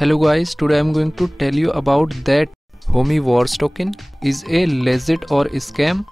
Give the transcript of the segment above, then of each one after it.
Hello guys, today I'm going to tell you about that Homie Wars token is a legit or scam.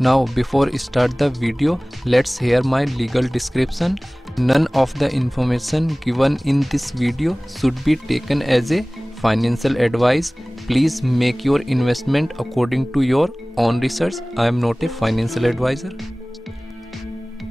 Now before start the video, let's hear my legal description. None of the information given in this video should be taken as a financial advice. Please make your investment according to your own research. I am not a financial advisor.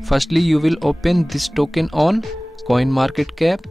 Firstly, you will open this token on CoinMarketCap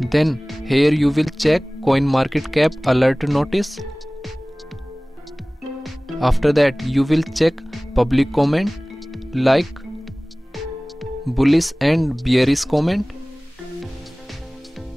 then here you will check coin market cap alert notice. After that you will check public comment like bullish and bearish comment.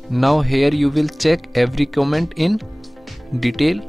Now here you will check every comment in detail.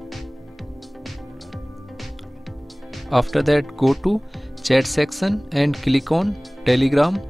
After that go to chat section and click on telegram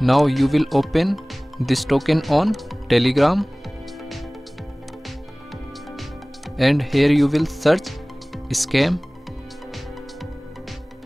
now you will open this token on telegram. And here you will search scam.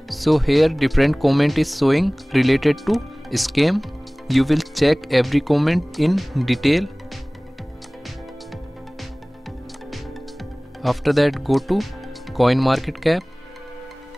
So here different comment is showing related to scam. You will check every comment in detail. After that go to coin market cap.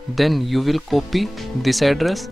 Then you will copy this address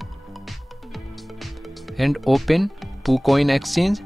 and open PooCoin exchange.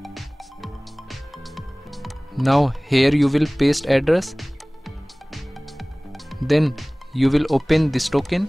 Now here you will paste address. Then you will open this token.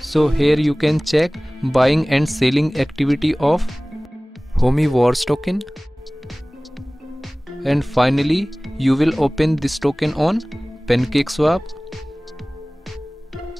So here you can check buying and selling activity of Homie Wars token. And finally you will open this token on PancakeSwap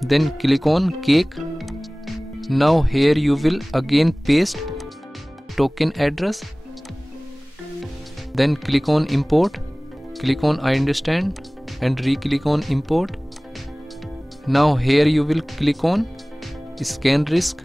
then click on cake. Now here you will again paste token address. Then click on import. Click on I understand and re-click on import. Now here you will click on scan risk.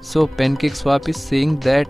So PancakeSwap is saying that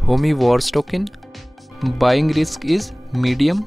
Homie Wars token buying risk is medium.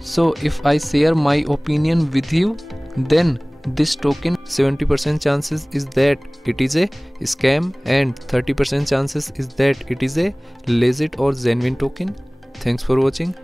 So if i share my opinion with you then this token 70% chances is that it is a scam and 30% chances is that it is a legit or genuine token. Thanks for watching